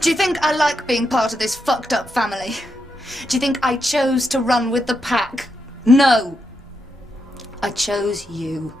Do you think I like being part of this fucked up family? Do you think I chose to run with the pack? No. I chose you.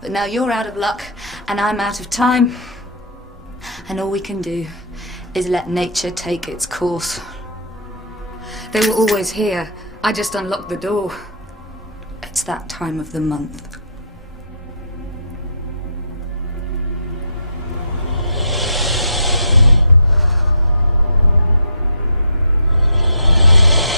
But now you're out of luck, and I'm out of time. And all we can do is let nature take its course. They were always here. I just unlocked the door. It's that time of the month.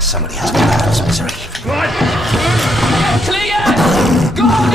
Somebody has to get out of this misery. Clear! Go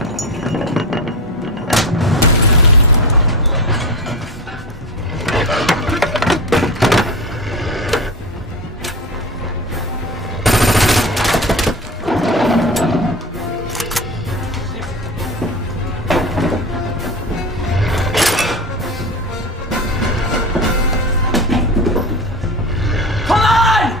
Come on!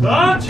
Sarge!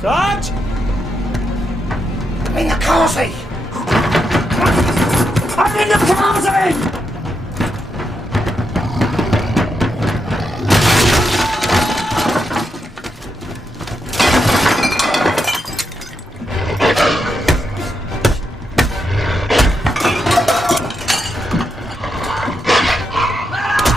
Sarge! I'm in the carsey! I'm in the! Yeah,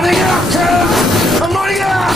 running out, Cliff! I'm running out!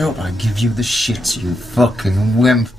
Hope I give you the shits, you fucking wimp.